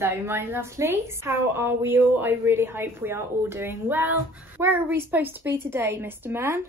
Hello, my lovelies. How are we all? I really hope we are all doing well. Where are we supposed to be today, Mr. Man?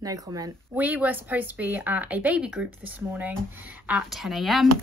No comment. We were supposed to be at a baby group this morning at 10am,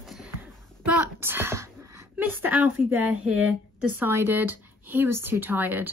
but Mr. Alfie Bear here decided he was too tired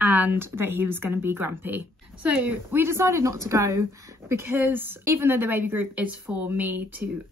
and that he was going to be grumpy. So we decided not to go because even though the baby group is for me to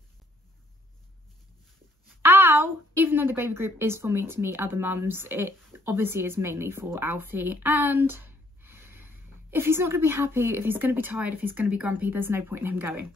Ow! Even though the baby group is for me to meet other mums, it obviously is mainly for Alfie and if he's not going to be happy, if he's going to be tired, if he's going to be grumpy, there's no point in him going.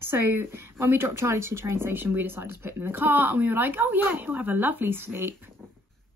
So when we dropped Charlie to the train station, we decided to put him in the car and we were like, oh yeah, he'll have a lovely sleep.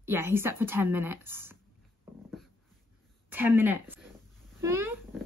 Yeah, he slept for 10 minutes. 10 minutes. Hmm?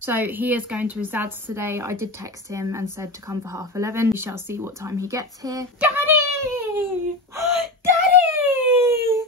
So he is going to his dad's today. I did text him and said to come for half 11. We shall see what time he gets here. Daddy! Daddy!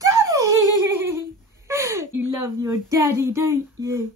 Daddy! You love your daddy, don't you?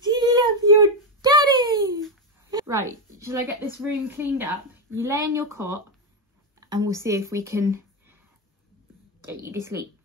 Do you love your daddy? Right, shall I get this room cleaned up? You lay in your cot and we'll see if we can get you to sleep.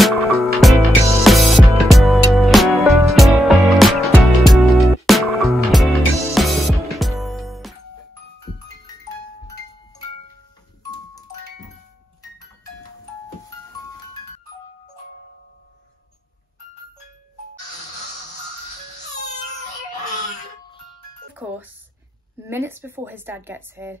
Course, minutes before his dad gets here,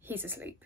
he's asleep.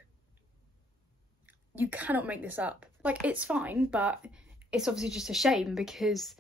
You cannot make this up. Like, it's fine, but it's obviously just a shame because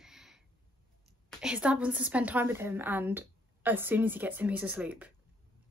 his dad wants to spend time with him and as soon as he gets him, he's asleep.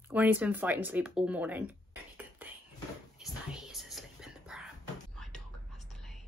When he's been fighting sleep all morning. The only good thing is that he is asleep in the pram. My dog has to lay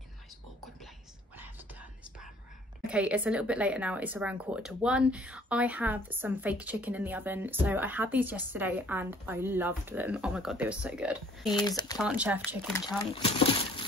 in the most awkward place when I have to turn this pram around. Okay, it's a little bit later now. It's around quarter to one. I have some fake chicken in the oven. So I had these yesterday and I loved them. Oh my God, they were so good. These Plant Chef chicken chunks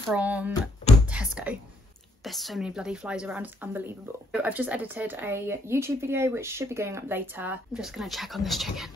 from Tesco. There's so many bloody flies around, it's unbelievable. I've just edited a YouTube video which should be going up later. I'm just gonna check on this chicken.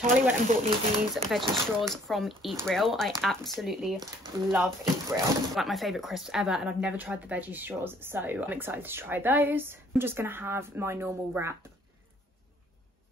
Charlie went and bought me these veggie straws from Eat Real. I absolutely love Eat Real. Like my favourite crisps ever and I've never tried the veggie straws so I'm excited to try those. I'm just gonna have my normal wrap.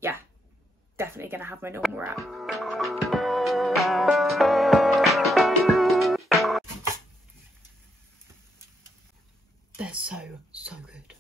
Yeah, definitely gonna have my normal wrap. They're so, so good.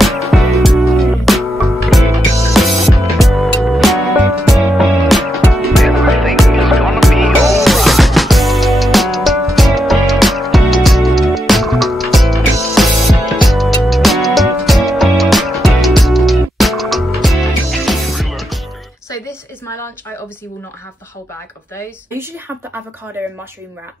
Lunch. I obviously will not have the whole bag of those. I usually have the avocado and mushroom wrap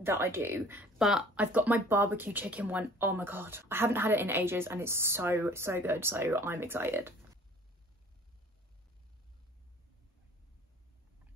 that I do, but I've got my barbecue chicken one. Oh my God. I haven't had it in ages and it's so, so good. So I'm excited.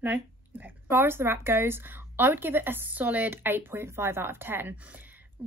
No? Okay. As far as the wrap goes, I would give it a solid 8.5 out of 10.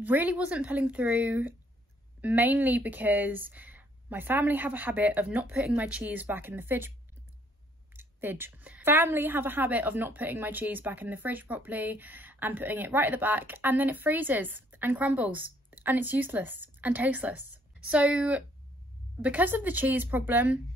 Really wasn't pulling through, mainly because my family have a habit of not putting my cheese back in the fridge fridge. Family have a habit of not putting my cheese back in the fridge properly and putting it right at the back and then it freezes and crumbles and it's useless and tasteless. So because of the cheese problem,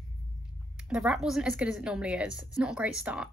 the wrap wasn't as good as it normally is. It's not a great start.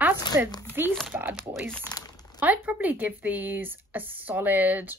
As for these bad boys, I'd probably give these a solid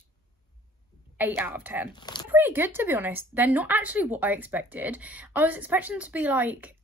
8 out of 10. Pretty good to be honest. They're not actually what I expected. I was expecting to be like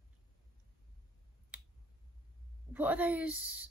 what are those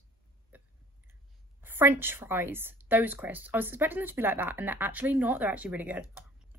French fries? those crisps. I was expecting them to be like that and they're actually not. They're actually really good.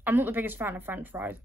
I'm not the biggest fan of french fries.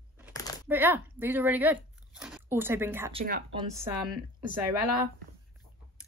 But yeah, these are really good. Also been catching up on some Zoella.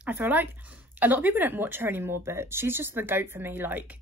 I feel like a lot of people don't watch her anymore, but she's just the goat for me. Like,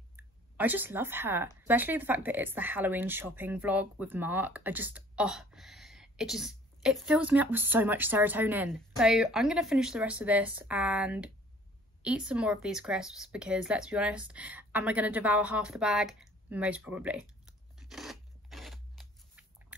I just love her. Especially the fact that it's the Halloween shopping vlog with Mark. I just, oh, it just, it fills me up with so much serotonin. So I'm to finish the rest of this and eat some more of these crisps because let's be honest, am I to devour half the bag? Most probably.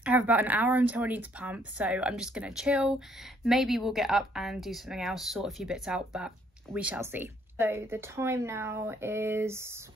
I have about an hour until I need to pump, so I'm just to chill. Maybe we'll get up and do something else, sort a few bits out, but we shall see. So the time now is...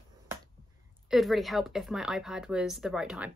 It would really help if my iPad was the right time.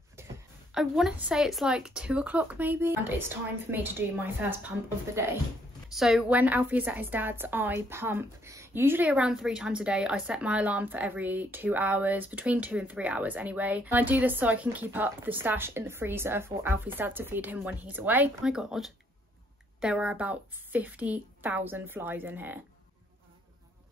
I want to say it's like two o'clock maybe. And it's time for me to do my first pump of the day. So when Alfie is at his dad's, I pump usually around three times a day. I set my alarm for every two hours, between two and three hours anyway. And I do this so I can keep up the stash in the freezer for Alfie's dad to feed him when he's away. my God, there are about 50,000 flies in here.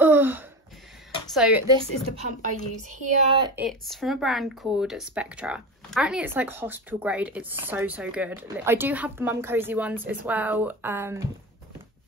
Ugh. So this is the pump I use here. It's from a brand called Spectra. Apparently it's like hospital grade. It's so, so good. I do have the Mum Cozy ones as well, um,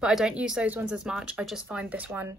but I don't use those ones as much. I just find this one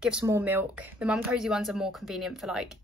gives more milk. The Mum Cozy ones are more convenient for like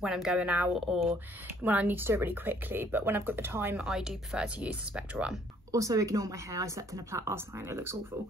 when I'm going out or when I need to do it really quickly. But when I've got the time, I do prefer to use the Spectra one. Also ignore my hair. I slept in a plait last night and it looks awful.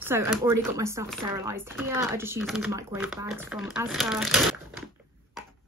So I've already got my stuff sterilised here. I just use these microwave bags from Asda.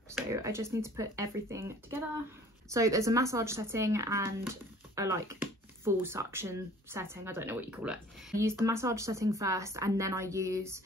So I just need to put everything together. So there's a massage setting and a like full suction setting. I don't know what you call it. I use the massage setting first and then I use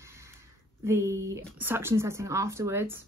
the suction setting afterwards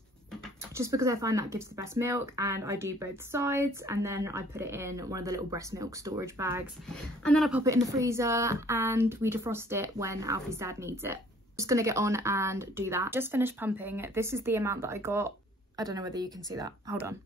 just because I find that gives the best milk and I do both sides and then I put it in one of the little breast milk storage bags and then I pop it in the freezer and we defrost it when Alfie's dad needs it. Just gonna get on and do that. Just finished pumping. This is the amount that I got. I don't know whether you can see that. Hold on.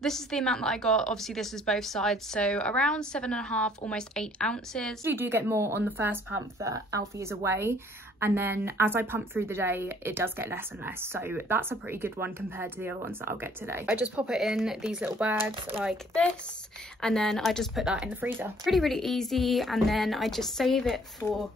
This is the amount that I got. Obviously this is both sides. So around seven and a half, almost eight ounces. You do get more on the first pump that Alfie is away and then as I pump through the day it does get less and less so that's a pretty good one compared to the other ones that I'll get today. I just pop it in these little bags like this and then I just put that in the freezer. Really really easy and then I just save it for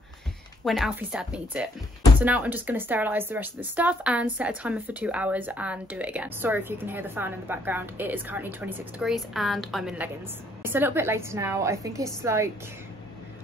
when Alfie's dad needs it. So now I'm just going to sterilise the rest of the stuff and set a timer for two hours and do it again. Sorry if you can hear the fan in the background. It is currently 26 degrees and I'm in leggings. It's a little bit later now. I think it's like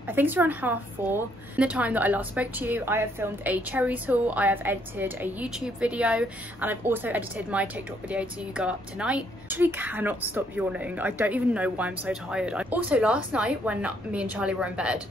I think it's around half four. In the time that I last spoke to you, I have filmed a cherries haul, I have edited a YouTube video, and I've also edited my TikTok video to go up tonight. I actually cannot stop yawning. I don't even know why I'm so tired. Also, last night when me and Charlie were in bed,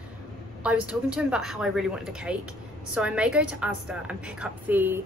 I was talking to him about how I really wanted a cake. So I may go to Asda and pick up the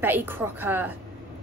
Betty Crocker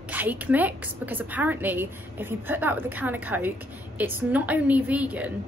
cake mix because apparently if you put that with a can of Coke, it's not only vegan,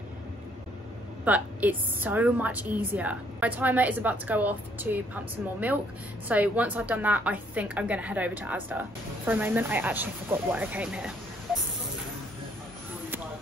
but it's so much easier. My timer is about to go off to pump some more milk. So once I've done that, I think I'm gonna head over to Asda. For a moment, I actually forgot why I came here.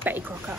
Betty Crocker.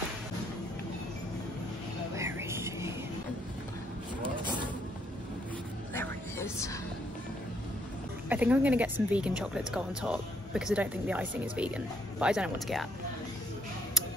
Think I'm gonna get some vegan chocolate to go on top because I don't think the icing is vegan, but I don't know what to get.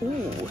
Ooh,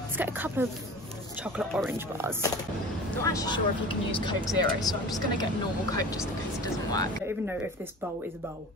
let's get a couple of chocolate orange bars. I'm Not actually sure if you can use Coke Zero, so I'm just gonna get normal Coke just in case it doesn't work. I don't even know if this bowl is a bowl.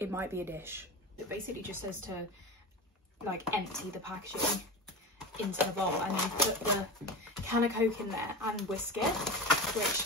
It might be a dish. It basically just says to like empty the packaging into the bowl and then put the can of Coke in there and whisk it, which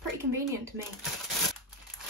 pretty convenient to me.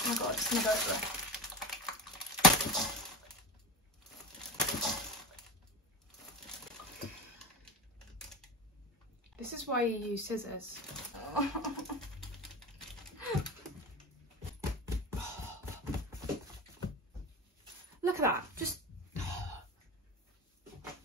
Oh my god, just gonna go it. This is why you use scissors. Look at that. Just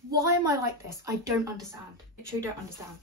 why am I like this? I don't understand. I truly don't understand.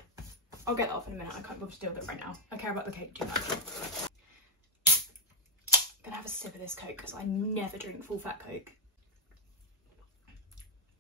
I'll get that off in a minute. I can't bother to deal with it right now. I care about the cake too much. Have a sip of this Coke because I never drink full fat Coke.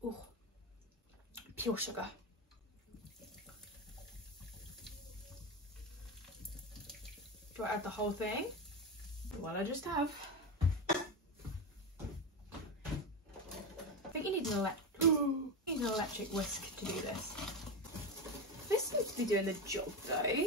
Oh, pure sugar. Do I add the whole thing? Well, I just have. I think you need an, you need an electric whisk to do this. This seems to be doing the job though.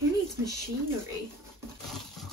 Who needs machinery?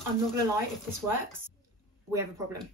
I'm not gonna lie, if this works, we have a problem.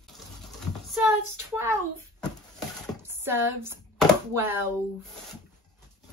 Serves 12! Serves 12.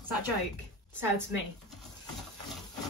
Is that a joke? Serves me.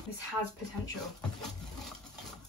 This has potential.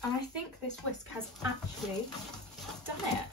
And I think this whisk has actually done it.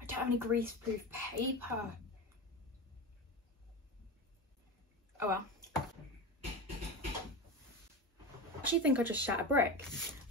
I don't have any grease-proof paper. Oh well. I actually think I just shat a brick.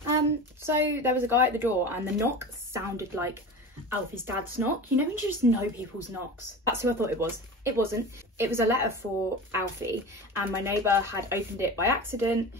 Um, so there was a guy at the door and the knock sounded like Alfie's dad's knock. You know when you just know people's knocks? That's who I thought it was. It wasn't. It was a letter for Alfie and my neighbour had opened it by accident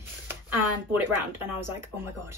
and brought it round and I was like, oh my god.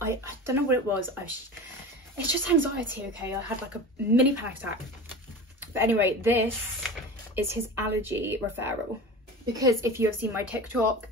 I, I don't know what it was. I was, it's just anxiety, okay? I had like a mini panic attack. But anyway, this is his allergy referral. Because if you have seen my TikTok,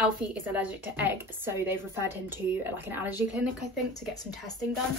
Alfie is allergic to egg, so they've referred him to like an allergy clinic, I think, to get some testing done.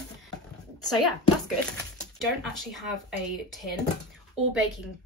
So yeah, that's good. Don't actually have a tin or baking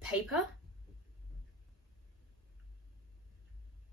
paper.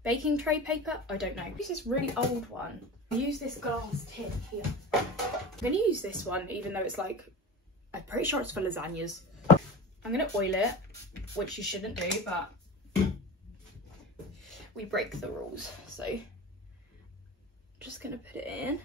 Baking tray paper? I don't know. This is really old one. Use this glass tin here. I'm gonna use this one, even though it's like, I'm pretty sure it's for lasagnas. I'm gonna oil it, which you shouldn't do, but we break the rules. So just gonna put it in.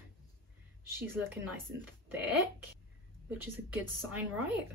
She's looking nice and thick, which is a good sign, right?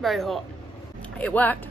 Very hot. It worked.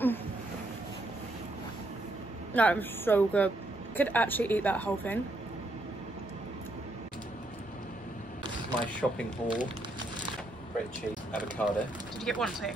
Mm. That was so good. Could actually eat that whole thing. This is my shopping haul. Bread, cheese, avocado, Did you get one too?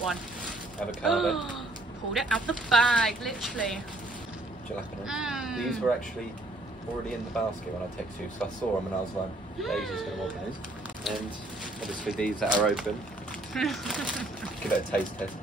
One. Avocado, Pulled it out the bag, literally. jalapeno. Mm. These were actually already in the basket when I texted you, so I saw them and I was like, Daisy's going to want those. And obviously these that are open. Give it a taste test.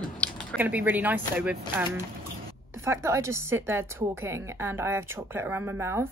It's going to be really nice though with um the fact that I just sit there talking and I have chocolate around my mouth.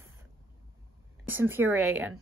It's infuriating.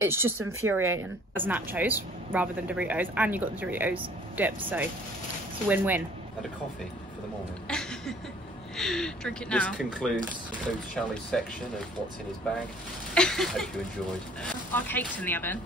It's just infuriating. As nachos rather than Doritos and you got the Doritos dip so it's a win-win. And a coffee for the morning. Drink it now. This concludes, concludes Charlie's section of what's in his bag. I hope you enjoyed. Our cake's in the oven.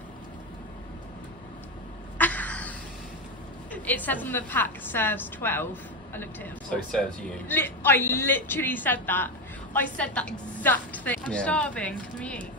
it says on the pack serves 12. I looked at it. So it serves you. Li- I literally said that. I said that exact thing. I'm Yeah. starving. Can we eat?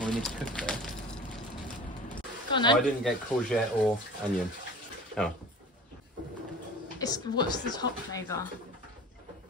Well, we need to cook there. Go on Oh, I didn't get courgette or onion. Oh. It's, what's the top flavour?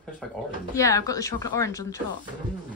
Tastes like orange. Yeah, I've got the chocolate orange on the top. Hmm.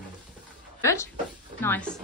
Good? Nice.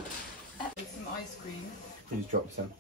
Some ice cream Please drop some.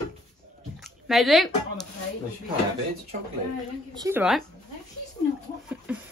Maybe. on a plate. No, she can't have it. It's chocolate. No, don't She's alright. No, she's not.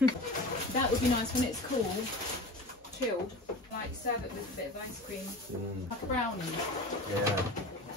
that would be nice when it's cool, chilled. Like serve it with a bit of ice cream, Mm, like a brownie. yeah.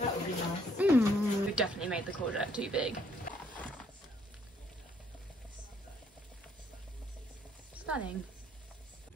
That would be nice. Mm. We've definitely made the courgette too big. Stunning.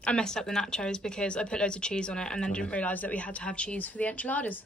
I messed up the nachos because I put loads of cheese on it and then didn't realise that we had to have cheese for the enchiladas.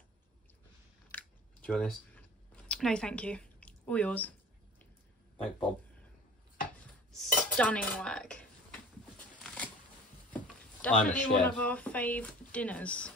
Do you want this? No, thank you. All yours. Thank Bob. Stunning work. I'm a Definitely one of our fave dinners.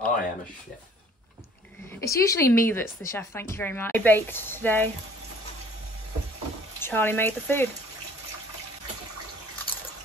I am a chef. It's usually me that's the chef, thank you very much. I baked today. Charlie made the food.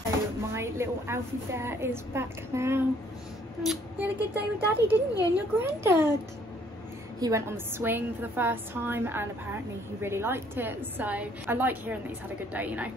So my little Alfie there is back now. You had a good day with Daddy, didn't you? And your granddad. He went on the swing for the first time and apparently he really liked it. So I like hearing that he's had a good day, you know.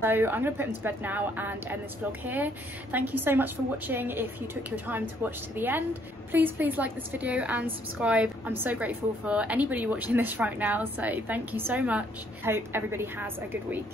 So I'm going to put him to bed now and end this vlog here. Thank you so much for watching. If you took your time to watch to the end, please, please like this video and subscribe. I'm so grateful for anybody watching this right now. So thank you so much. Hope everybody has a good week.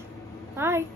Bye.